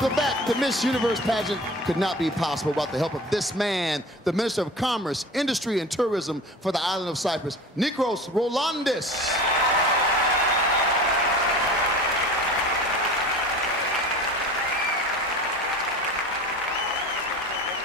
Welcome back. The Miss Universe pageant could not be possible without the help of this man, the Minister of Commerce, Industry, and Tourism for the island of Cyprus, Nikos Rolandis.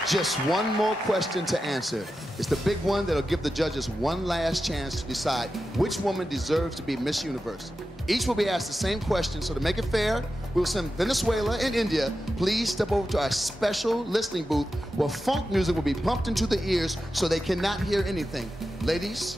Just one more question to answer. It's the big one that'll give the judges one last chance to decide which woman deserves to be Miss Universe. Each will be asked the same question, so to make it fair, we will send Venezuela and India. Please step over to our special listening booth where funk music will be pumped into the ears so they cannot hear anything. Ladies,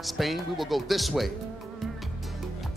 Spain, we will go this way.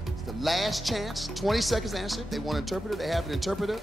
It's the last chance, 20 seconds to answer. They want an interpreter, they have an interpreter.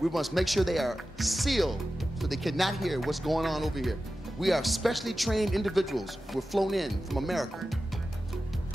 We must make sure they are sealed so they cannot hear what's going on over here. We are specially trained individuals. We're flown in from America.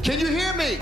Can you hear me?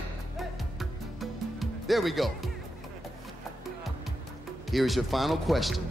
There we go. Here is your final question.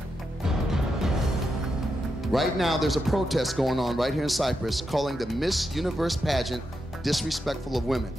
Right now, there's a protest going on right here in Cyprus calling the Miss Universe pageant disrespectful of women.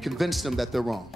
Convince them that they're wrong.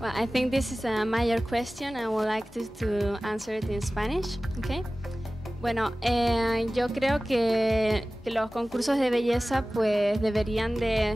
Well, I think this is a major question. I would like to, to answer it in Spanish. Okay. Bueno, eh, yo creo que, los concursos de belleza pues deberían de,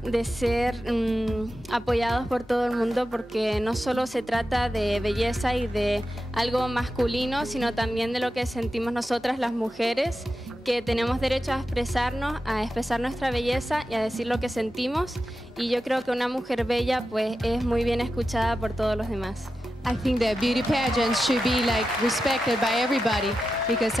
de ser mmm, apoyados por todo el mundo porque no solo se trata de belleza y de algo masculino, sino también de lo que sentimos nosotras las mujeres, que tenemos derecho a expresarnos, a expresar nuestra belleza y a decir lo que sentimos. Y yo creo que una mujer bella pues es muy bien escuchada por todos los demás. I think that beauty pageants should be like respected by everybody because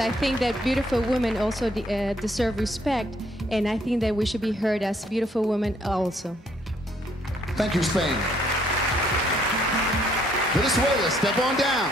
I think that beautiful women also de uh, deserve respect and I think that we should be heard as beautiful women also. Thank you, Spain. Venezuela, step on down.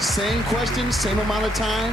Same question, same amount of time,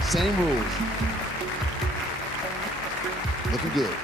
same rules. Looking good.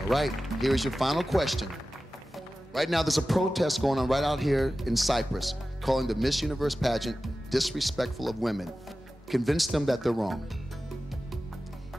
All right, here is your final question. Right now, there's a protest going on right out here in Cyprus calling the Miss Universe pageant disrespectful of women. Convince them that they're wrong.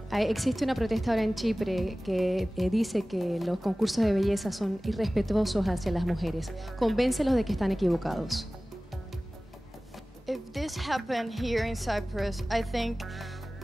Existe una protesta ahora en Chipre que eh, dice que los concursos de belleza son irrespetuosos hacia las mujeres. Convéncelos de que están equivocados. If this happened here in Cyprus, I think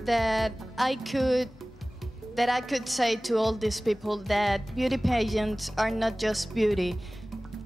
that I could that I could say to all these people that beauty pageants are not just beauty.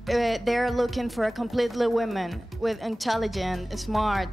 Uh, they're looking for a completely woman with intelligent, smart,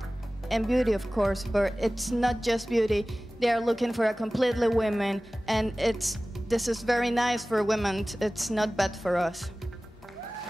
and beauty, of course, but it's not just beauty. They're looking for a completely woman, and it's this is very nice for women. It's not bad for us.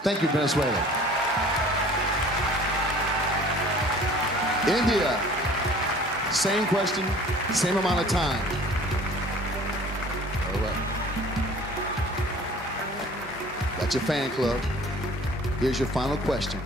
Thank you, Venezuela. India, same question, same amount of time. That's your fan club. Here's your final question.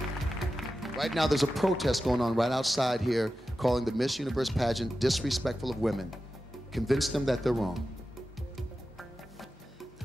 Right now, there's a protest going on right outside here calling the Miss Universe pageant disrespectful of women. Convince them that they're wrong.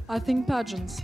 I think pageants.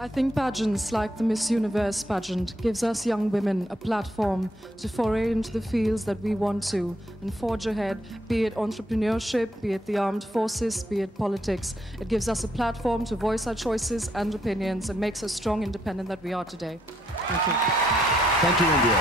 I think pageants like the Miss Universe pageant gives us young women a platform to foray into the fields that we want to and forge ahead, be it entrepreneurship, be it the armed forces, be it politics. It gives us a platform to voice our choices and opinions and makes us strong, independent that we are today. Thank you. Thank you, India.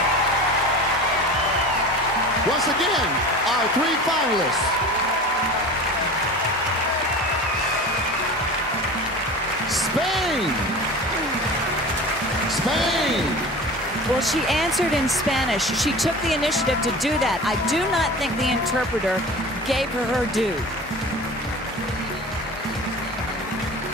Once again, our three finalists. Spain. Spain. Well, she answered in Spanish. She took the initiative to do that. I do not think the interpreter gave her her due.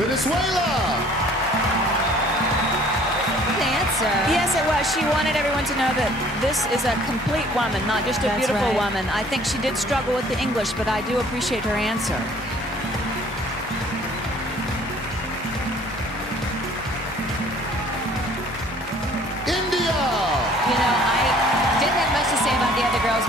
Venezuela. answer. Yes, it was. She wanted everyone to know that this is a complete woman, not just a That's beautiful right. woman. I think she did struggle with the English, but I do appreciate her answer.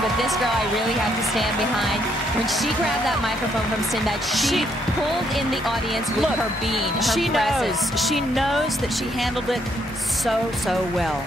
But this girl I really have to stand behind. When she grabbed that microphone from Sinbad, she, She- pulled in the audience with Look, her being, her she presence. knows. She knows that she handled it so, so well.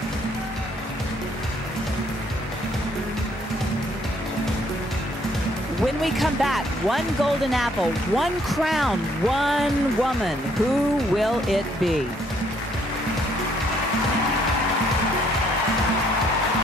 When we come back, one golden apple, one crown, one woman. Who will it be?